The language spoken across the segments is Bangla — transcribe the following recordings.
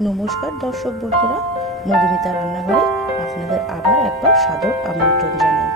নমস্কার দর্শক বন্ধুরা, মধুমিতা রান্নাঘরে আপনাদের আবার একবার সাদর আমন্ত্রণ জানাই।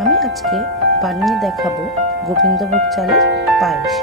আমি আজকে বানিয়ে দেখাবো গোবিন্দভোগ চালের পায়েস।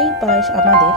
এই পায়েস আমাদের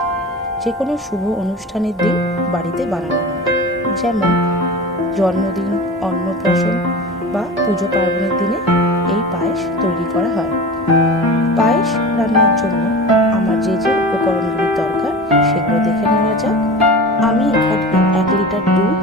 যে কোনো শুভ অনুষ্ঠানের দিন বাড়িতে বানানো হয়। যেমন জন্মদিন, অন্নপ্রাশন বা পুজো পার্বণের দিনে লিটার দুধ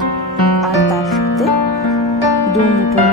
আর তার সাথে দু মুঠো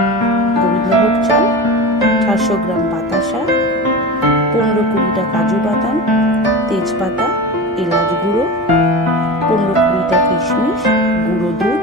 গোবিন্দভোগ চাল, চারশো গ্রাম বাতাসা, পনেরো কুড়িটা কাজু বাদাম, তেজপাতা, এলাচ গুঁড়ো, পনেরো কুড়িটা কিশমিশ, গুঁড়ো দুধ,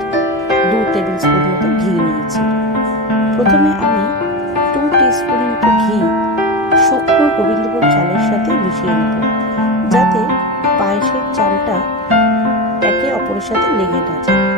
দু টেবিল স্পুন মতো ঘি নিয়েছি। প্রথমে আমি টু টিস্পুন মতো ঘি শুকনো গোবিন্দভোগ চালের সাথে মিশিয়ে নেব, যাতে পায়েসের চালটা একে অপরের সাথে লেগে না যায়।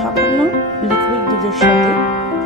সামান্য লিকুইড দুধের সাথে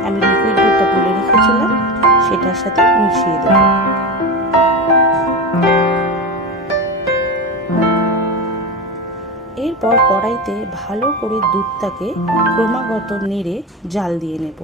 আমি লিকুইড দুধটা তুলে রেখেছিলাম, সেটার সাথে মিশিয়ে দেব। এরপর কড়াইতে ভালো করে দুধটাকে ক্রমাগত নেড়ে জাল দিয়ে নেব।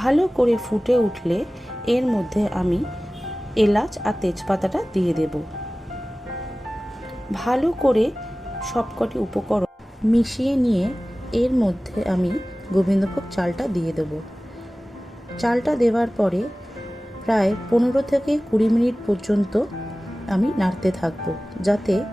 ভালো করে ফুটে উঠলে এর মধ্যে আমি এলাচ আর তেজপাতাটা দিয়ে দেব। ভালো করে সবকটি উপকরণ মিশিয়ে নিয়ে এর মধ্যে আমি গোবিন্দভোগ চালটা দিয়ে দেব। চালটা দেওয়ার পরে প্রায় পনেরো থেকে কুড়ি মিনিট পর্যন্ত আমি নাড়তে থাকব, যাতে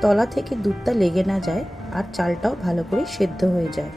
তলা থেকে দুধটা লেগে না যায় আর চালটাও ভালো করে সেদ্ধ হয়ে যায়।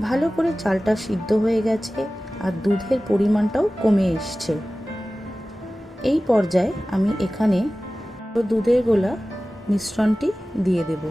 ভালো করে চালটা সিদ্ধ হয়ে গেছে আর দুধের পরিমাণটাও কমে এসছে। এই পর্যায়ে আমি এখানে দুধের গোলা মিশ্রণটি দিয়ে দেব।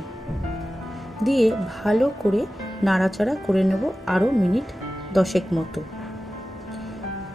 দিয়ে ভালো করে নাড়াচাড়া করে নেব আরও মিনিট দশেক মতো।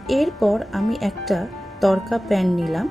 এরপর আমি একটা তরকা প্যান নিলাম।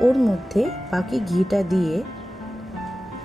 ওর মধ্যে বাকি ঘিটা দিয়ে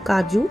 কাজু,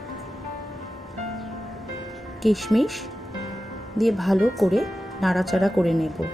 কিশমিশ দিয়ে ভালো করে নাড়াচাড়া করে নেব।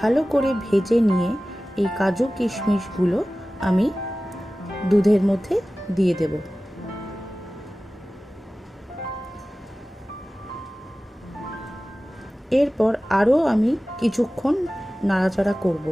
ভালো করে ভেজে নিয়ে এই কাজু কিশমিশগুলো আমি দুধের মধ্যে দিয়ে দেব। এরপর আরও আমি কিছুক্ষণ নাড়াচাড়া করব।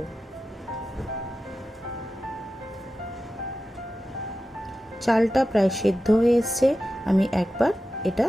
চালটা প্রায় সেদ্ধ হয়ে এসছে, আমি একবার এটা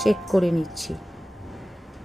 চেক করে নিচ্ছি।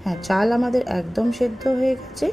হ্যাঁ চাল আমাদের একদম সেদ্ধ হয়ে গেছে,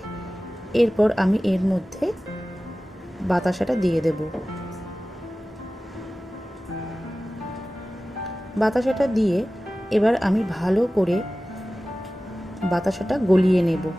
এরপর আমি এর মধ্যে বাতাসাটা দিয়ে দেব। বাতাসাটা দিয়ে এবার আমি ভালো করে বাতাসাটা গলিয়ে নেব।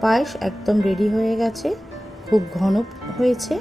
পায়েস একদম রেডি হয়ে গেছে, খুব ঘন হয়েছে।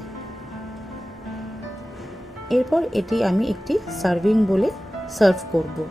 এরপর এটি আমি একটি সার্ভিং বলে সার্ভ করব।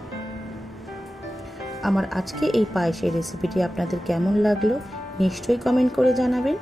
আমার আজকে এই পায়েসের রেসিপিটি আপনাদের কেমন লাগল নিশ্চয়ই কমেন্ট করে জানাবেন।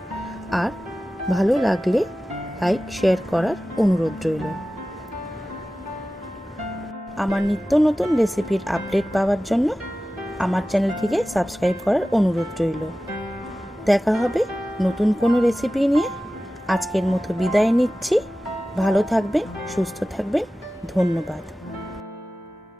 আর ভালো লাগলে লাইক শেয়ার করার অনুরোধ রইল। আমার নিত্য নতুন রেসিপির আপডেট পাওয়ার জন্য আমার চ্যানেলটিকে সাবস্ক্রাইব করার অনুরোধ রইল। দেখা হবে নতুন কোনো রেসিপি নিয়ে। আজকের মতো বিদায় নিচ্ছি। ভালো থাকবেন, সুস্থ থাকবেন। ধন্যবাদ।